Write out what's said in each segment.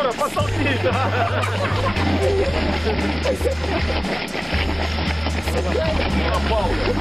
ancora, passatita! Una paura,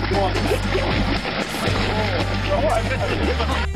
buona!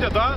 Видите, да?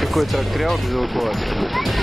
Какой тракториал без эвакуатора?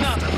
nothing.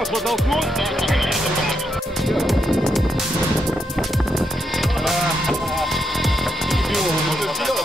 вас подтолкнуть?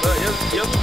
Да, я, я тут...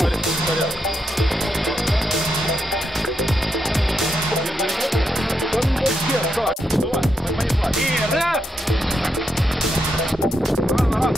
Порядок, порядок. И раз! Раз, раз.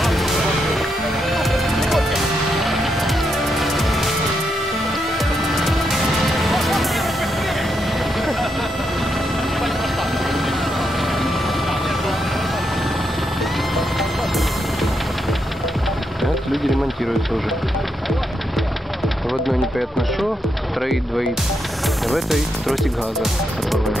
В одной непонятно что, троит, двоит. В этой тросик газа оторванный.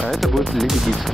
А это будет лебедица.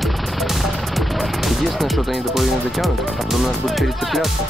Единственное, что вот они до половины дотянут, а потом нас будет перецепляться.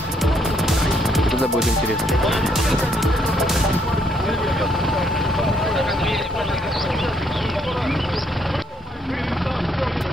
И тогда будет интересно.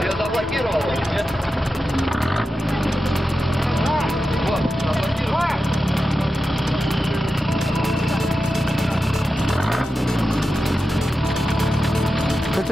Ее заблокировал? Нет? Вот,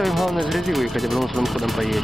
им главное с выехать, а потом своим ходом поедет.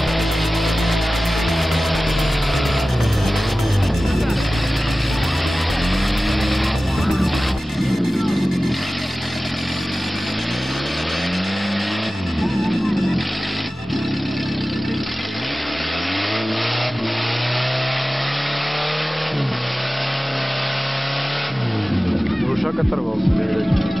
оторвался, видать.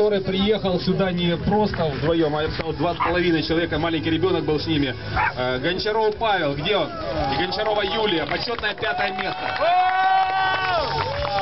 Который приехал сюда не просто вдвоем, а я сказал, два с половиной человека, маленький ребенок был с ними. Э, Гончаров Павел, где он? И Гончарова Юлия, почетное пятое место. А,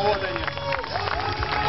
вот они.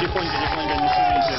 Тихонько, тихонько, не шумите.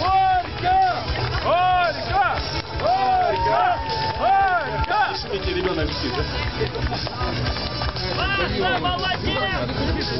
Ольга! Ольга! Ольга! Ольга! Не шумите, ребенок спит.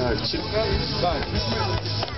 А, Черкас? Да.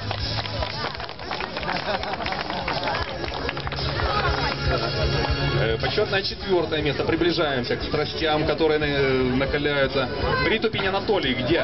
Э, Почетное четвертое место. Приближаемся к страстям, которые на- накаляются. Притупень Анатолий? Где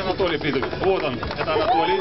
Анатолий Притупень? Вот он. Это Анатолий.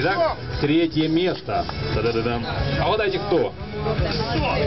Итак, третье место. Та-да-да-дам. А вот эти кто?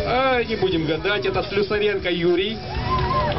А, не будем гадать, это Слюсаренко Юрий.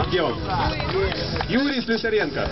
Где он? Юрий Слюсаренко.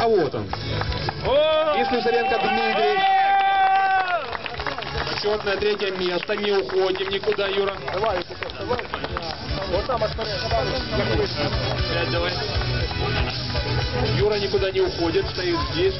А вот он. И Слюсаренко Дмитрий. Почетное третье место, не уходим никуда, Юра. Давай, Вот там давай. Юра никуда не уходит, стоит здесь.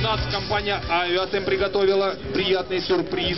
У нас компания Авиатем приготовила приятный сюрприз.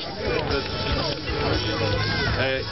Э,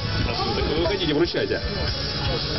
Вы хотите, вручайте.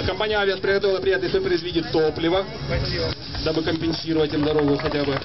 Компания Авиас приготовила приятный сюрприз в виде топлива, дабы компенсировать им дорогу хотя бы.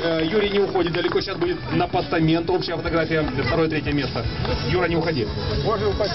Э, Юрий не уходит далеко, сейчас будет на постамент. Общая фотография, второе, третье место. Юра, не уходи. Можно упасть.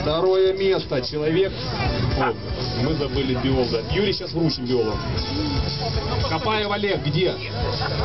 Второе место. Человек... О, мы забыли биолога. Юрий сейчас вручим биолог. Копаев Олег где?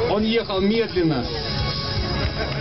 Он ехал медленно,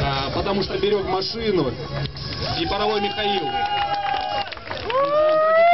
а, потому что берег машину. И паровой Михаил.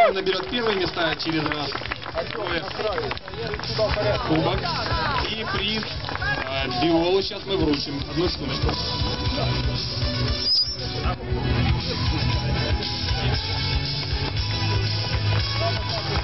Он наберет первые места через раз. Кубок. Приз э, Биолу сейчас мы вручим. Одну секундочку.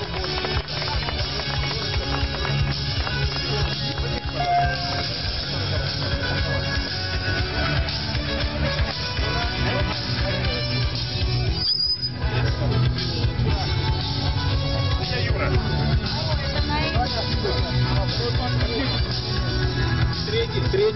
Третье,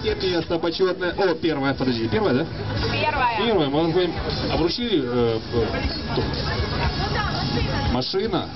третье место почетное. О, первое, подожди, первое, да? Первая. Первое, мы говорим, обручили э, э, машина.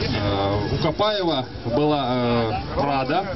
Э, у Копаева была э, Прада,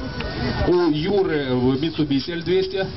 у Юры Mitsubishi L200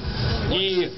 и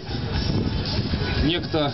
некто...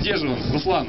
Где же он? Руслан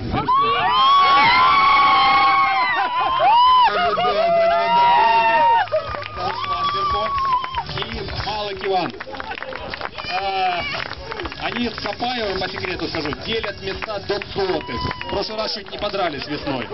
Иван. А, Они с Копаевым, по секрету скажу, делят места до сотых. В прошлый раз чуть не подрались весной.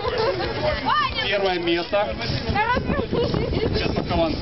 Первое место. Сейчас Макован.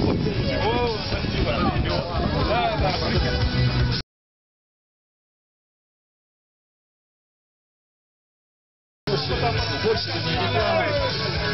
больше, больше рекламы.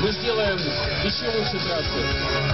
Мы сделаем еще лучше трассу.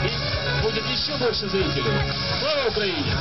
И будет еще больше зрителей. Слава Украине!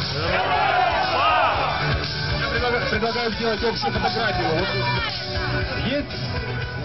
Я предлагаю, предлагаю сделать общую фотографию. Есть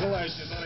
желающие?